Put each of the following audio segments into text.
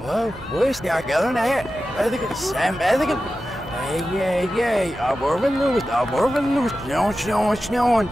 Well, where's the girl at? it's Sam Erdogan. Hey, yeah, yeah, I'm Urban Lewis, I'm Urban Lewis, John, John, John.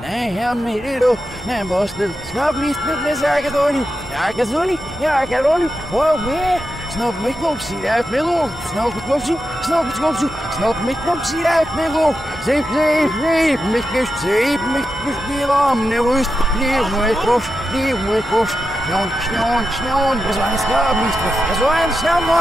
Nej, jag menar då. Nej, bara slut. Snabbt, visst, nu blir det säkert ordning. Säkert ordning, säkert ordning. Wow, yeah. Snart mitt lopp, see that middle. Snart mitt lopp, snart mitt lopp, snart mitt lopp, see that middle. Safe, safe, safe. Mycket safe, mycket spel om. Nu just. Det var ett kors. Det var ett kors. Snån, snån, snån. Det var en snabbis. Det var en snabba.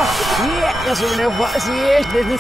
Ja, jag såg det. Vad säger det?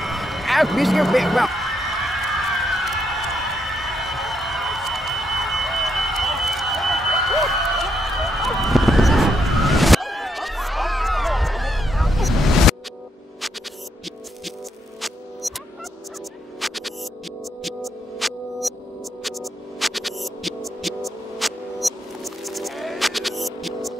Jag ska bära. Wonder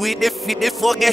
with the fit the fucking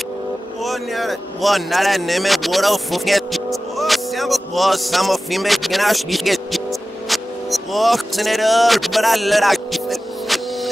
One nada One nada neme water fucking Oh samba Oh samba female can I speak it Walking it up but I let I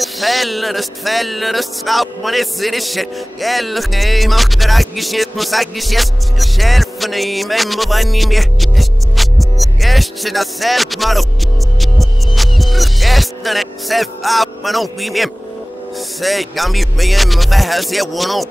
Fellas, fellas, stop when it's city shit. Yeah, look, name out that I get shit, must I get shit. Shit for name, remember my name, yeah. Yes, shit, I said, model. Yes, done it, self up, I don't be him. Say, got me being my fast, yeah, one on.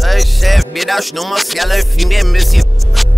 Hey, chef, bitch, I know my scala, female, missy.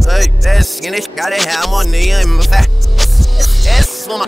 Hey, that's skinny, got a ham on the end, my fat. Yes, mama.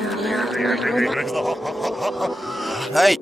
Hey.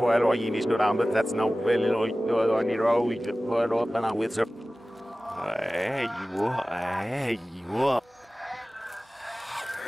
All you need to down, but that's no really no I need all we could put up and I with her. Hey, you what? Hey, you what?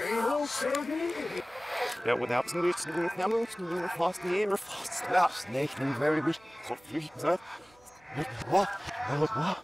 Ja, without to do with them, roots to do fast name or fast stuff. Snake and very big. So, you know, what? What? What?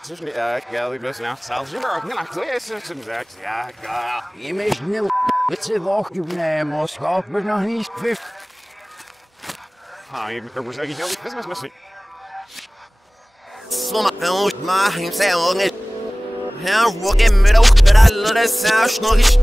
Tussen de uh, galley bus now. Zelfs je werk, nou, zo is het een zaak. Ja, ja. Je meest nil. Het zit wacht op nee, maar schap is nog niet vijf. Ah, je moet er zeggen, jullie business misschien. Swimmer, and my him it. And rockin' middle, but I love that sound snuggish.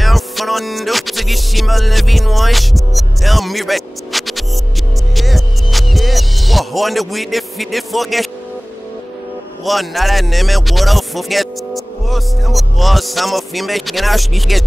And front on the my living wash. Tell me right. What wonder with the fit the fucking. What not a name and what a fucking. What summer female can I speak it.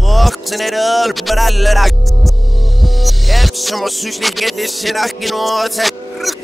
Walking it up, but I let I. Yep, some of sushi get this shit I can all take.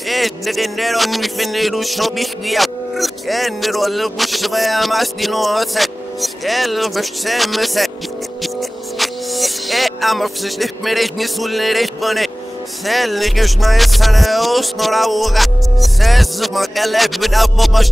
Eh, nigga, that on me finna do show me yeah. Eh, nigga, look what she way I'm asking all take. Eh, look for shame, say. Eh, I'm a fish, lift me, they miss will let it bunny. Say, niggas, my son, oh, snort, I walk. Says, my LF without much.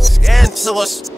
Scan to us.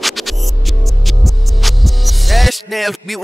Says, now, we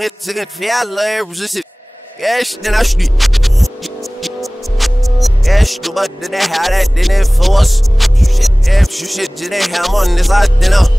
went to get fjalla, resisted. Yes, then I shoot. Yes, du var den här rätten för oss If shit till det här månnes latten och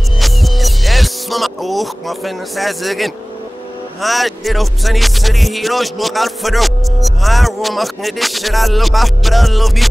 Yes, mamma, oh, man finner sig sägen Här det upp sen i city heroes då kalfar då Här romak med det shit alla papper alla vi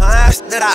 Här städa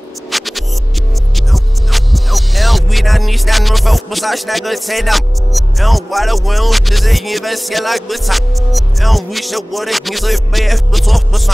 And we not need stand no folk massage that good say them And why the world does it even see like this And we should means if we have to talk with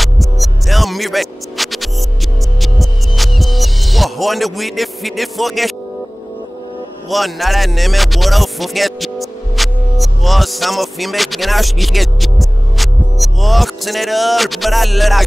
Tell me right What wonder we defeat the fucking What not a name and what a fucking What some of him making our speak it Walking it up but I let I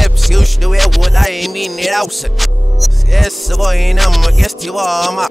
If you should do it what I mean it out Yes, boy, and I'm against you all my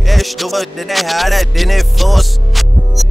Yes, du var det här den är för oss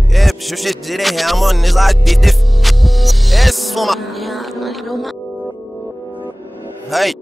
If you shit det här man is like this Yes, mama Hey